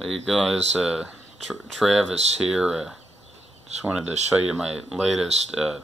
Hey guys, uh, Tra Travis here. Uh, just wanted to show you my latest uh,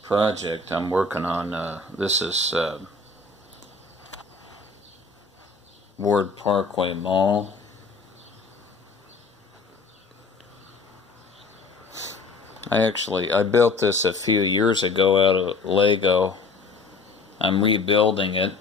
project I'm working on. Uh, this is uh, Ward Parkway Mall. I actually I built this a few years ago out of Lego. I'm rebuilding it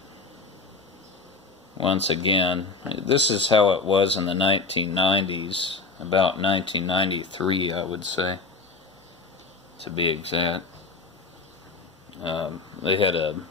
once again. This is how it was in the 1990s, about 1993, I would say, to be exact. Um, they had a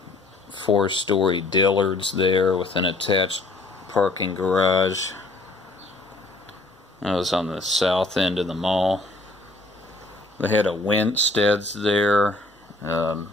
four-story Dillard's there with an attached parking garage. That was on the south end of the mall. They had a Winstead's there. Um,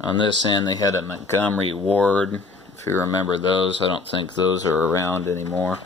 on this end, they had a Montgomery Ward if you remember those, I don't think those are around anymore.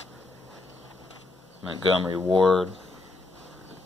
Montgomery Ward.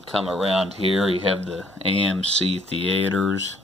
Come around here, you have the AMC theaters.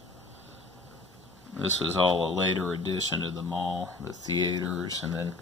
This is all a later addition to the mall, the theaters, and then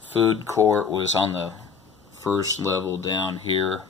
food court was on the first level down here.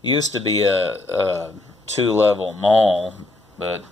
Used to be a, a two-level mall, but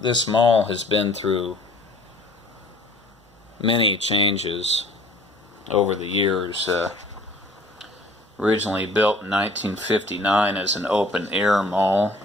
this mall has been through many changes over the years. Uh, originally built in 1959 as an open air mall,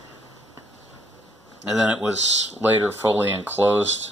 and then it was later fully enclosed,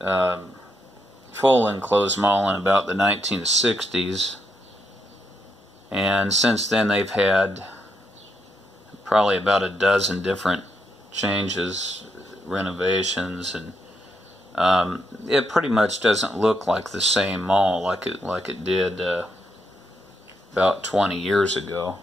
um, full enclosed mall in about the 1960s. And since then, they've had probably about a dozen different changes, renovations, and um, it pretty much doesn't look like the same mall like it like it did uh, about 20 years ago.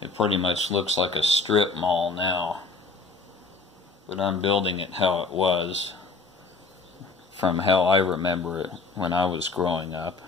It pretty much looks like a strip mall now, but I'm building it how it was from how I remember it when I was growing up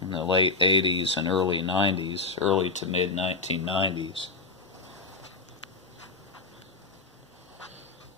in the late 80s and early 90s, early to mid 1990s.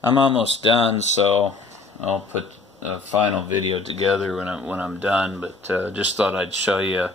I'm almost done, so I'll put a final video together when I'm when I'm done. But uh, just thought I'd show you,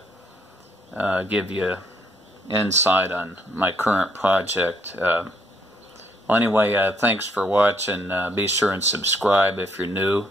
uh, give you insight on my current project. Uh, well, anyway, uh, thanks for watching. Uh, be sure and subscribe if you're new,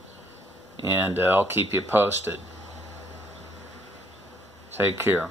and uh, I'll keep you posted. Take care.